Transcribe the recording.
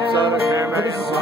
What's up, America?